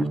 You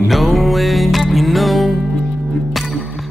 know when you know.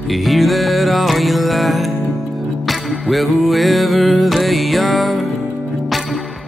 You hear that all your life. Well, whoever they are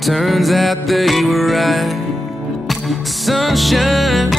Turns out they were right. Sunshine,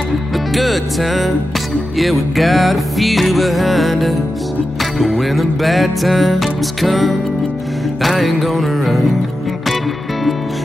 good times. Yeah, we got a few behind us. But when the bad times come I ain't gonna run.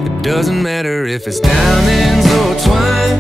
It doesn't matter if it's diamonds or twine.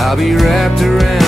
I'll be wrapped around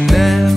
now,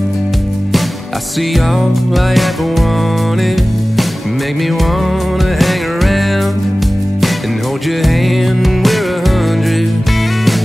I see all I ever wanted. Make me wanna hang around and hold your hand we're a hundred.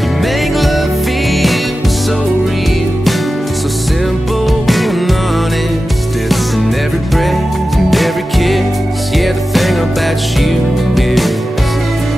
You make love feel so real, so simple and honest. It's in every breath and every kiss. Yeah, the thing about you is,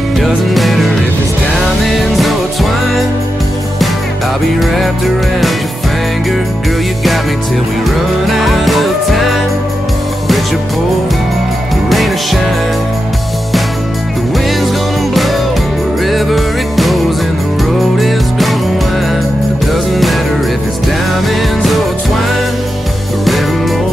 it doesn't matter if it's diamonds or twine. I'll be wrapped around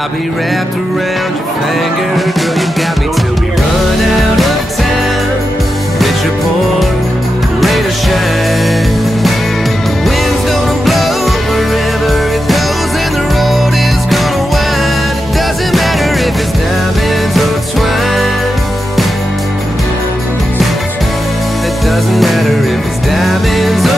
I'll be wrapped around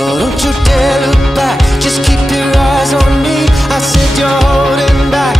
Oh, don't you dare look back? Just keep your eyes on me. I said you're holding back.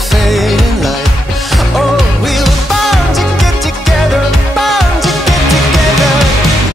face